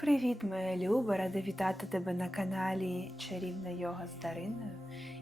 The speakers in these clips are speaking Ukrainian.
Привіт, моя Люба! Рада вітати тебе на каналі Чарівна Йога з Дариною.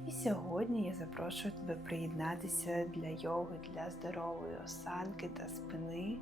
І сьогодні я запрошую тебе приєднатися для йоги, для здорової осанки та спини.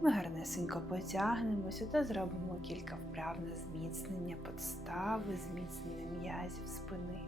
Ми гарнесенько потягнемося та зробимо кілька вправ на зміцнення подстави, зміцнення м'язів спини,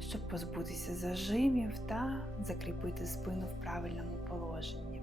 щоб позбутися зажимів та закріпити спину в правильному положенні.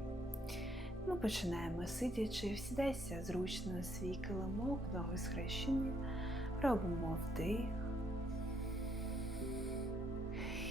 Ми починаємо сидячи, всідайся зручно на свій килимок, ноги схрещені, робимо вдих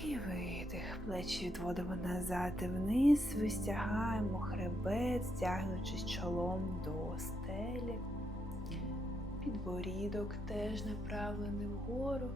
і видих. Плечі відводимо назад і вниз, вистягаємо хребет, стягнучись чолом до стелі. Підборідок теж направлений вгору.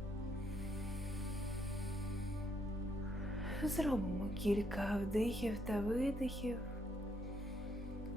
Зробимо кілька вдихів та видихів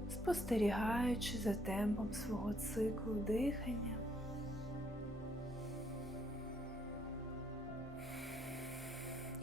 спостерігаючи за темпом свого циклу дихання.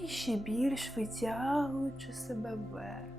І ще більш витягуючи себе вверх.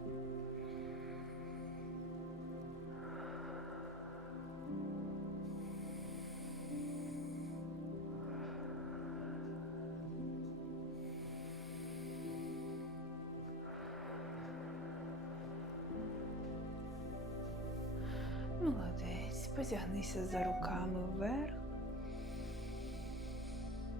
Молодець, потягнися за руками вверх.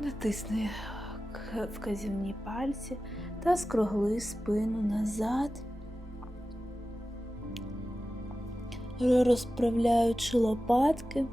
Натисни вказівні пальці та скругли спину назад, розправляючи лопатки.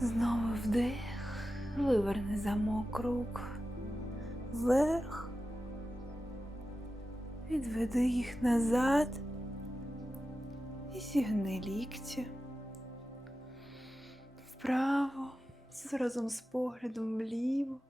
Знову вдих, виверни замок рук вверх, відведи їх назад і зігни лікті вправо, разом з поглядом вліво,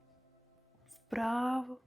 вправо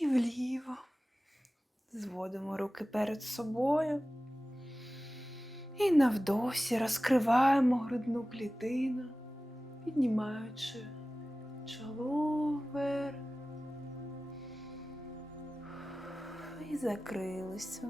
і вліво. Зводимо руки перед собою і навдосі розкриваємо грудну клітину, піднімаючи чоло вверх і закрилися.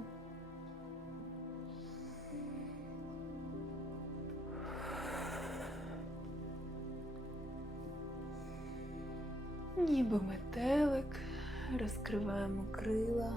Ніби метелик, розкриваємо крила.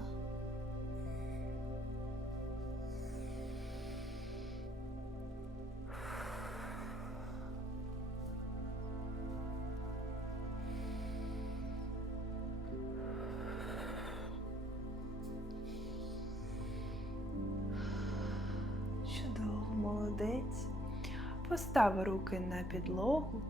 Молодець. Постав руки на підлогу,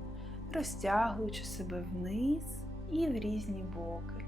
розтягуючи себе вниз і в різні боки,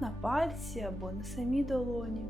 на пальці або на самій долоні.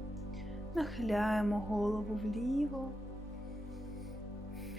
Нахиляємо голову вліво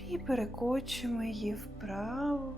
і перекочуємо її вправо.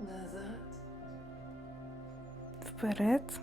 Назад. Вперед.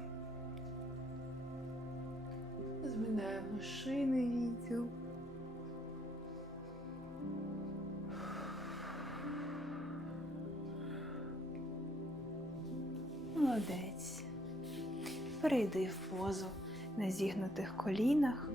Перейди в позу на зігнутих колінах.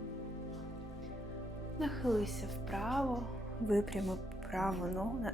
Нахилися вправо, випрями праву ногу. на-.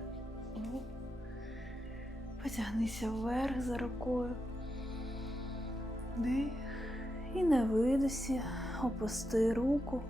Потягнися вверх за рукою. Дих. І на видосі опусти руку,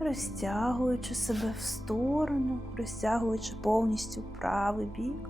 розтягуючи себе в сторону, розтягуючи повністю правий бік.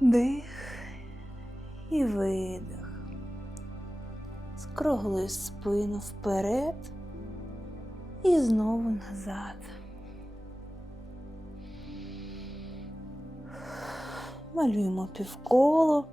Дих і видих. Скругли спину вперед і знову назад. Малюємо півколо.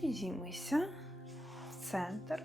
Підіймися в центр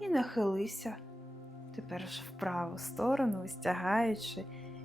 і нахилися тепер в праву сторону, стягаючи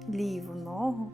ліву ногу.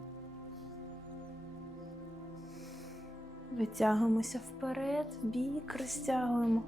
Витягуємося вперед, бік розтягуємо.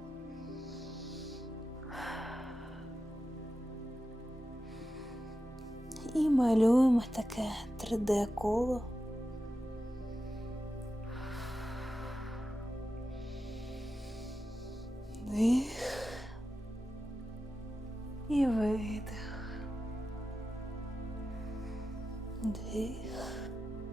І малюємо таке 3D коло. Вдих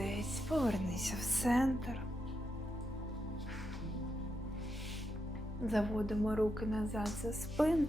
Молодець, повернися в центр. Заводимо руки назад за спину.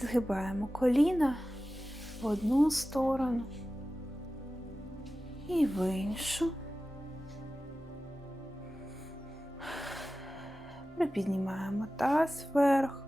Згибаємо коліна в одну сторону і в іншу. Припіднімаємо таз вверх.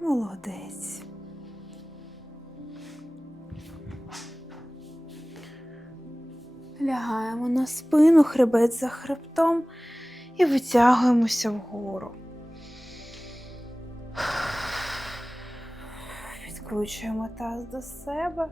Молодець. Лягаємо на спину, хребет за хребтом і витягуємося вгору. Відкручуємо таз до себе,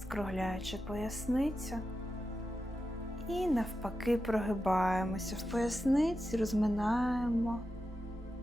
скругляючи поясницю. І навпаки прогибаємося в поясниці, розминаємо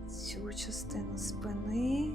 цю частину спини.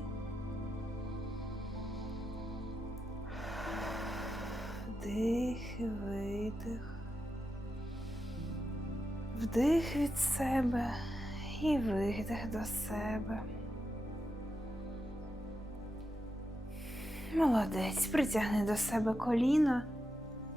Вдих видих. Вдих від себе і видих до себе. Молодець, притягни до себе коліна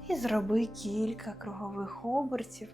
і зроби кілька кругових обертів,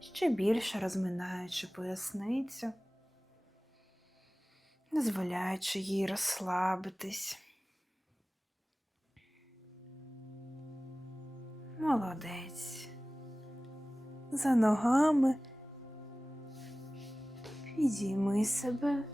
ще більше розминаючи поясницю, дозволяючи їй розслабитись. Молодець. За ногами підійми себе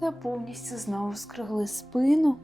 та повністю знову скругли спину.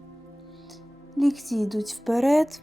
Лікті йдуть вперед.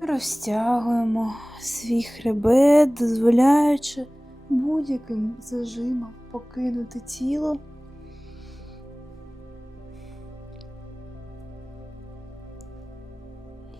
Розтягуємо свій хребет, дозволяючи будь-яким зажимом покинути тіло.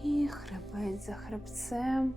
І хребет за хребцем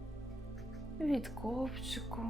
від копчику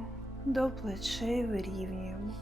до плечей вирівнюємо.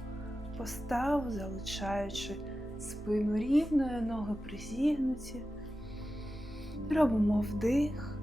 Поставу, залишаючи спину рівною, ноги призігнуті. Робимо вдих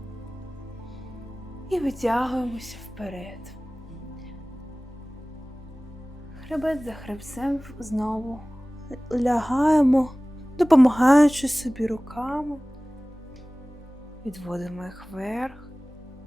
і витягуємося вперед. Хребет за хребцем знову лягаємо, допомагаючи собі руками. Відводимо їх вверх,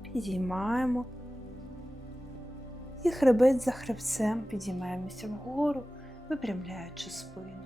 підіймаємо. І хребет за хребцем підіймаємося вгору, випрямляючи спину.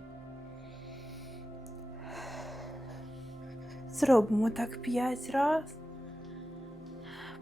Зробимо так п'ять раз,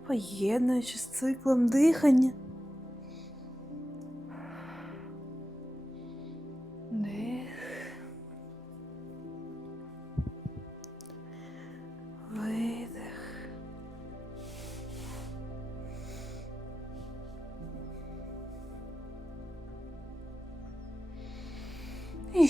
поєднуючи з циклом дихання.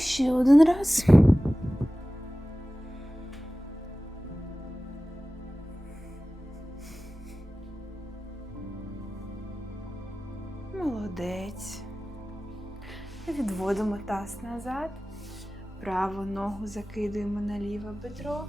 Ще один раз. Молодець. Відводимо таз назад, праву ногу закидуємо на ліве бедро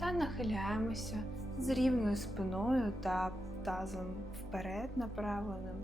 та нахиляємося з рівною спиною та тазом вперед направленим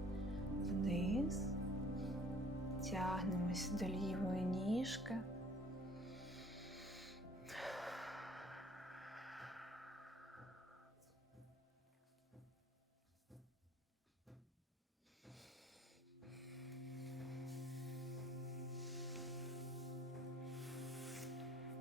вниз. Тягнемося до лівої ніжки.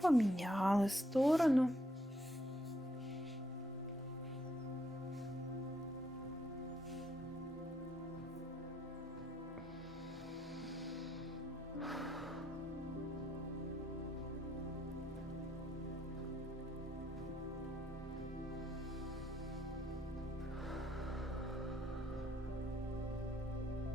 Поміняли сторону.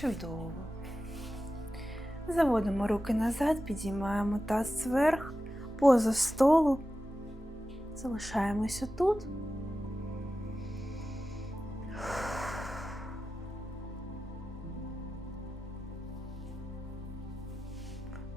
Чудово. Заводимо руки назад, підіймаємо таз вверх, поза столу. Залишаємося тут.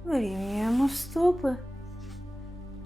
Вирівнюємо стопи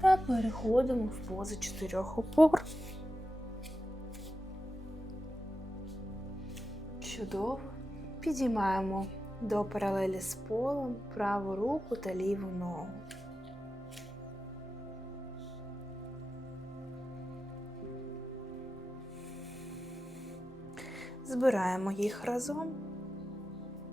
та переходимо в позу чотирьох опор. Чудово. Підіймаємо до паралелі з полом праву руку та ліву ногу. Збираємо їх разом.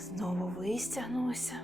Знову вистягнулися.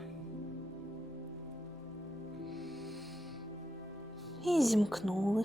І зімкнули.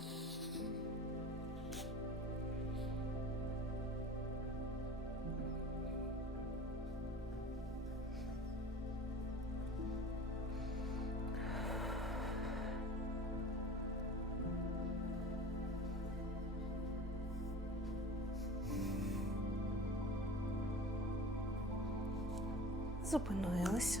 Зупинилися.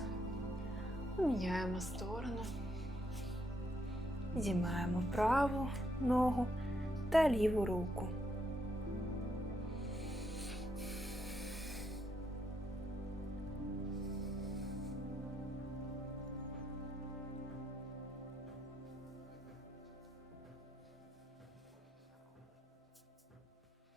Міняємо сторону. Зіймаємо праву ногу та ліву руку.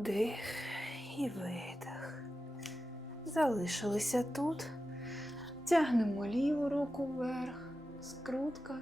Дих і видих. Залишилися тут. Тягнемо ліву руку вверх, скрутка.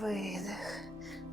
Видих.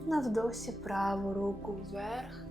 Навдосі праву руку вверх.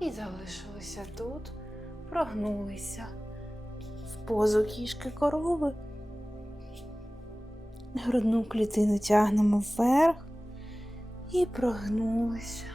І залишилися тут, прогнулися в позу кішки корови. Грудну клітину тягнемо вверх і прогнулися.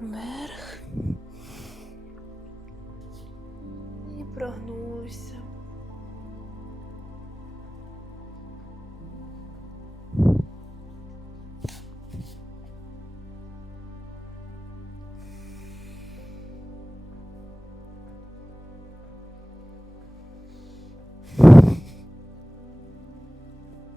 Вверх.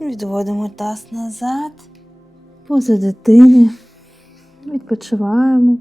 Відводимо таз назад, поза дитини, відпочиваємо.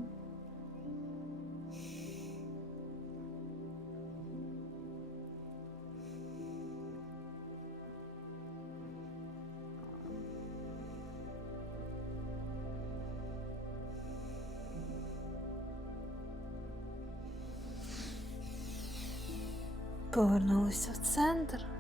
Повернулися в центр.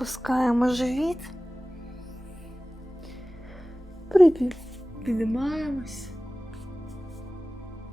Пускаємо живіт. Припів. Піднімаємось.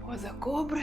Поза кобри.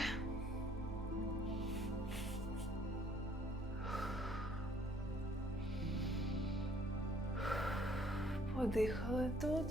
Подихали тут.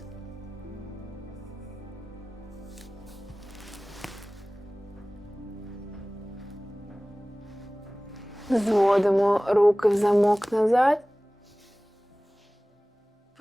Зводимо руки в замок назад.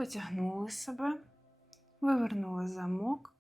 Потягнули себе, вивернули замок.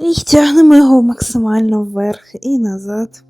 І тягнемо його максимально вверх і назад.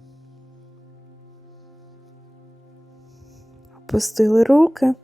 Опустили руки.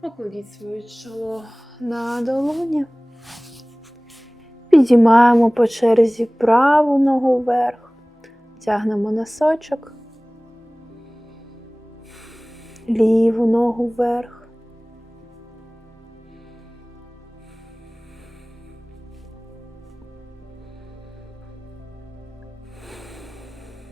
Покладіть своє чоло на долоні. Підіймаємо по черзі праву ногу вверх, тягнемо носочок, ліву ногу вверх.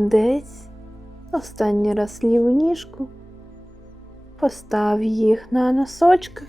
Молодець. Останній раз ліву ніжку. Постав їх на носочки.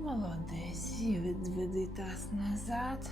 Молодець. Відведи таз назад.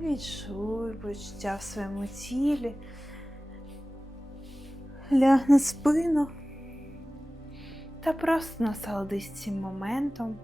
Відчуй почуття в своєму тілі. Ляг на спину та просто насолодись цим моментом.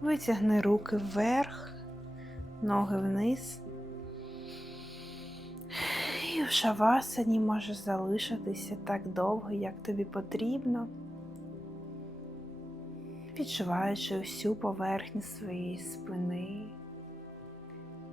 Витягни руки вверх, ноги вниз. І в шавасані можеш залишитися так довго, як тобі потрібно, відчуваючи усю поверхню своєї спини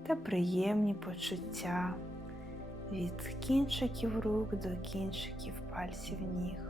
та приємні почуття від кінчиків рук до кінчиків пальців ніг.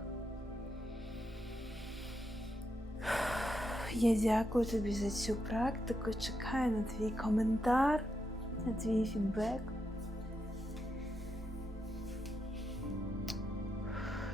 Я дякую тобі за цю практику. Чекаю на твій коментар, на твій фідбек.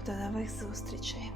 До нових зустрічей!